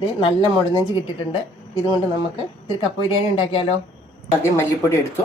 ഇത് നല്ല മുഴനെഞ്ച് കിട്ടിയിട്ടുണ്ട്. ഇതുകൊണ്ട് നമുക്ക് ഇത്തിരി കപ്പ ബിരിയാണി ഉണ്ടാക്കിയാലോ? ആദ്യം മല്ലിപ്പൊടി എടുത്തു.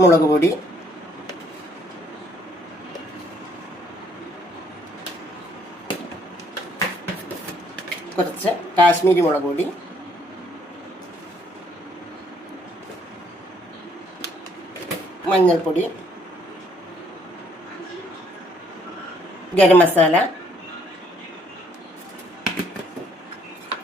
മുളക് പൊടി. കുറച്ച് കാശ്മീരി മുളക് പൊടി. മഞ്ഞൾപ്പൊടി. ഗരം മസാല.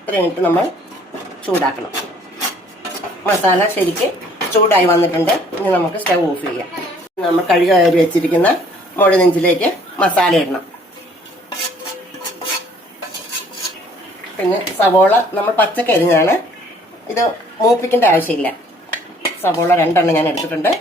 ഇത്രയും ഇട്ട് നമ്മൾ ചൂടാക്കണം. മസാല ശരിക്ക് ചൂടായി വന്നിട്ടുണ്ട്. ഇനി നമുക്ക് സ്റ്റവ് ഓഫ് ചെയ്യാം. നമ്മൾ കഴുകി വെച്ചിരിക്കുന്ന മുഴുനെഞ്ചിലേക്ക് മസാല ഇടണം. പിന്നെ സവോള നമ്മൾ പച്ചക്കരിഞ്ഞാണ് ഇത് മൂപ്പിക്കേണ്ട ആവശ്യമില്ല. സവോള രണ്ടെണ്ണം ഞാൻ എടുത്തിട്ടുണ്ട്.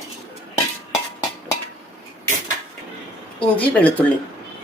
ഇഞ്ചി വെളുത്തുള്ളി.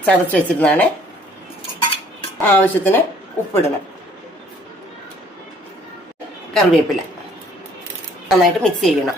ചതച്ച് വെച്ചിരുന്നാണ്. ആവശ്യത്തിന് ഉപ്പിടണം. കറിവേപ്പില നന്നായിട്ട് മിക്സ് ചെയ്യണം.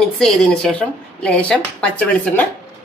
മിക്സ് ചെയ്തതിന് ശേഷം ലേശം പച്ച വെളിച്ചെണ്ണ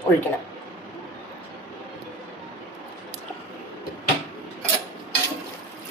ഒഴിക്കണം.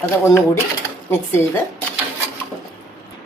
അത് ഒന്നുകൂടി മിക്സ് ചെയ്ത്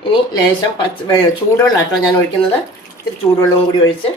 ഇനി ലേശം പച്ച ചൂടുവെള്ളം ചൂടുവെള്ളമാട്ടോ ഞാൻ ഒഴിക്കുന്നത്. ഇത്തിരി ചൂടുവെള്ളവും കൂടി ഒഴിച്ച്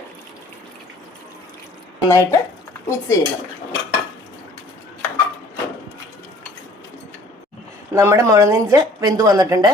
നന്നായിട്ട് മിക്സ് ചെയ്യണം നമ്മുടെ മുഴനെഞ്ച് വെന്ത് വന്നിട്ടുണ്ട്.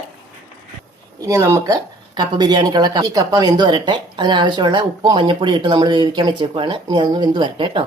ഇനി നമുക്ക് കപ്പ ബിരിയാണിക്കുള്ള ഈ കപ്പ വെന്ത് വരട്ടെ. അതിനാവശ്യമുള്ള ഉപ്പും മഞ്ഞപ്പൊടി ഇട്ട് നമ്മൾ വേവിക്കാൻ വെച്ചേക്കുവാണ്. ഇനി അതൊന്ന് വെന്ത് വരട്ടെ കേട്ടോ.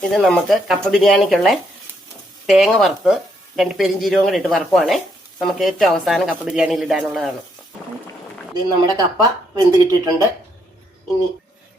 ഇത് നമുക്ക് കപ്പ ബിരിയാണിക്കുള്ള തേങ്ങ വറുത്ത് രണ്ട് പെരും പെരിഞ്ചീരവും കൂടി ഇട്ട് വറുക്കുവാണേ. നമുക്ക് ഏറ്റവും അവസാനം കപ്പ ബിരിയാണിയിൽ ഇടാനുള്ളതാണ്. ഇത് നമ്മുടെ കപ്പ വെന്ത് കിട്ടിയിട്ടുണ്ട്. ഇനി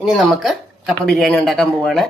ഇനി നമുക്ക് കപ്പ ബിരിയാണി ഉണ്ടാക്കാൻ പോവാണ്.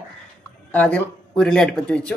ആദ്യം ഉരുളി അടുപ്പത്ത് വെച്ചു.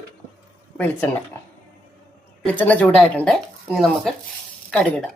വെളിച്ചെണ്ണ. വെളിച്ചെണ്ണ ചൂടായിട്ടുണ്ട്. ഇനി നമുക്ക് കടുകിടാം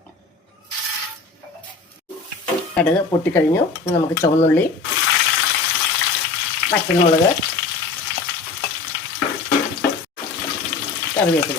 കടുക് പൊട്ടിക്കഴിഞ്ഞു. ഇനി നമുക്ക് ചുവന്നുള്ളി പച്ചമുളക് കറിവേപ്പില.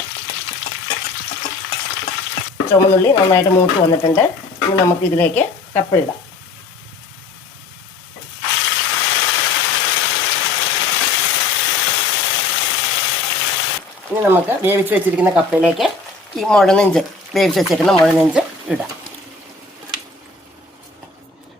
ചുമന്നുള്ളി നന്നായിട്ട് മൂത്ത് വന്നിട്ടുണ്ട്. ഇനി നമുക്ക് ഇതിലേക്ക് കപ്പ ഇടാം. ഇനി നമുക്ക് വേവിച്ച് വെച്ചിരിക്കുന്ന കപ്പയിലേക്ക് ഈ മുഴനെഞ്ച് വേവിച്ച് വെച്ചിരിക്കുന്ന മുഴനെഞ്ച് ഇടാം.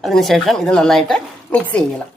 അതിനുശേഷം ഇത് നന്നായിട്ട് മിക്സ് ചെയ്യണം.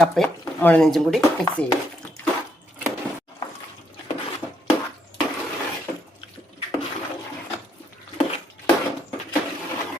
കപ്പയും മുഴനെഞ്ചും കൂടി മിക്സ് ചെയ്യണം.